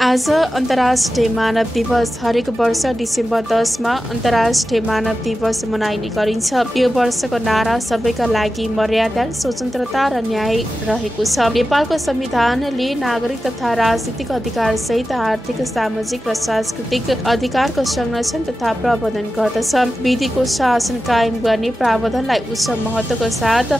आज अन्तर्राष्ट्रिय मानव दिवस हरेक वर्ष डिसेम्बर दसमा अन्तर्राष्ट्रिय मानव दिवस मनाइने गरिन्छ। यो वर्षको नारा सबैका लागि मर्यादा स्वतन्त्रता र न्याय रहेको छ। नेपालको संविधानले नागरिक तथा राजनीतिक अधिकार सहित आर्थिक सामाजिक र सांस्कृतिक अधिकारको संरक्षण तथा प्रवर्धन गर्दछ। विधिको शासन कायम गर्ने प्रावधानलाई उच्च महत्वको साथ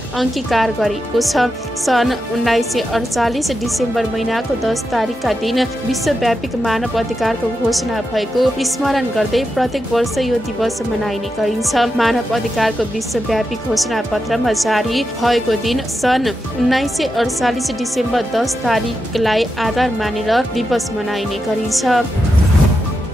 अङ्गीकार गरेको छ। सन् उन्नाइस सय अडचालिस डिसेम्बर महिनाको दस तारिकका दिन विश्व विश्वव्यापी मानव अधिकारको घोषणा भएको स्मरण गर्दै प्रत्येक वर्ष यो दिवस मनाइने गरिन्छ। मानव अधिकारको विश्वव्यापी घोषणा पत्रमा जारी भएको दिन सन् उन्नाइस सय अडचालिस डिसेम्बर दस तारिकलाई आधार मानेर दिवस मनाइने गरिन्छ।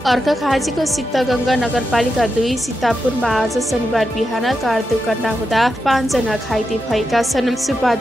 अर्घखाँचीको सिद्धगङ्गा नगरपालिका दुई सीतापुरमा आज शनिबार बिहान कार दुर्घटना हुँदा पाँचजना घाइते भएका छन्। सुपा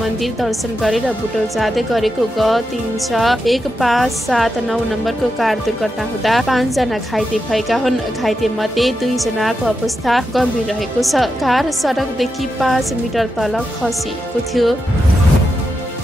मन्दिर दर्शन गरेर बुटोल जाँदै गरेको ग तिन छ एक पाँच सात नौ नम्बरको कार दुर्घटना हुँदा पाँचजना घाइते भएका हुन्। घाइते मध्ये दुईजनाको अवस्था गम्भीर रहेको छ। कार सडकदेखि पाँच मिटर तल खसिएको थियो।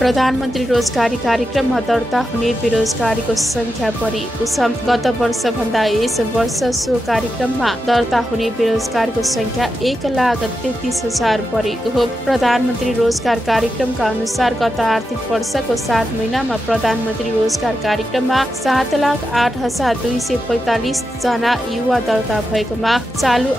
प्रधानमन्त्री रोजगारी कार्यक्रममा दर्ता हुने बेरोजगारीको सङ्ख्या बढिएको छ गत वर्षभन्दा यस वर्ष सो कार्यक्रममा दर्ता हुने बेरोजगारको सङ्ख्या एक लाख तेत्तिस हजार बढेको हो प्रधानमन्त्री रोजगार कार्यक्रमका अनुसार गत आर्थिक वर्षको सात महिनामा प्रधानमन्त्री रोजगार कार्यक्रममा सात लाख आठ हजार दुई सय पैँतालिसजना युवा दर्ता भएकोमा चालु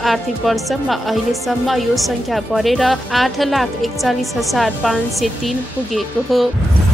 आर्थिक वर्षमा अहिलेसम्म यो सङ्ख्या बढेर आठ लाख एकचालिस हजार पाँच सय तिन पुगेको 그.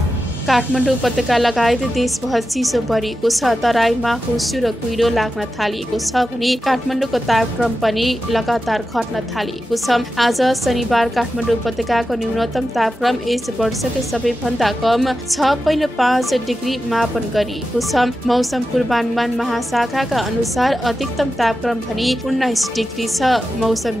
काठमाडौँ उपत्यका लगायत देशभर चिसो बढेको छ। तराईमा हुस्यु र कुहिरो लाग्न थालिएको छ भने काठमाडौँको तापक्रम पनि लगातार घट्न थालिएको छ। आज शनिबार काठमाडौँ उपत्यकाको न्यूनतम तापक्रम यस वर्षकै सबैभन्दा कम छ पोइन्ट पाँच डिग्री मापन गरिएको छ। मौसम पूर्वानुमान महाशाखाका अनुसार अधिकतम तापक्रम भने उन्नाइस डिग्री छ। मौसम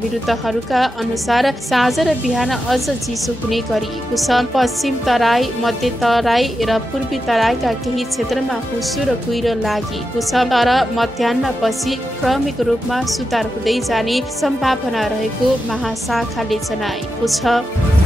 विरुद्धहरूका अनुसार साँझ र बिहान अझ चिसो हुने गरिएको छ। पश्चिम तराई मध्य तराई तराई र पूर्वी तराईका केही क्षेत्रमा हुसु र कुहिरो लागेको छ तर मध्याहपछि क्रमिक रूपमा सुधार हुँदै जाने सम्भावना रहेको महाशाखाले जनाएको छ।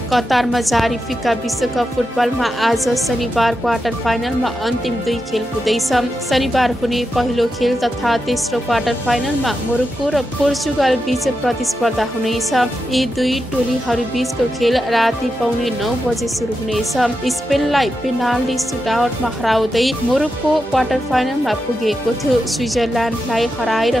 कतारमा जारी फिक्का विश्वकप फुटबलमा आज शनिबार क्वार्टर फाइनलमा अन्तिम दुई खेल हुँदैछ। शनिबार हुने पहिलो खेल तथा तेस्रो क्वार्टर फाइनलमा मोरक्को र पोर्चुगल बीच प्रतिस्पर्धा हुनेछ। यी दुई टोलीहरू बीचको खेल राति पाउने नौ बजे सुरु हुनेछ। स्पेनलाई पेनाल्टी सुटआउटमा हराउँदै मोरक्को क्वार्टर फाइनलमा पुगेको थियो। स्विजरल्यान्डलाई हराएर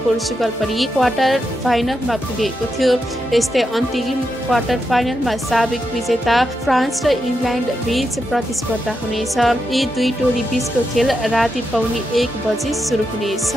पोर्चुगल पनि क्वार्टर फाइनलमा पुगेको थियो। यस्तै अन्तिम क्वार्टर फाइनलमा साबिक विजेता फ्रान्स र इङ्ल्यान्ड बीच प्रतिस्पर्धा हुनेछ। यी दुई टोली बीचको खेल राति पाउने एक बजी सुरु हुनेछ।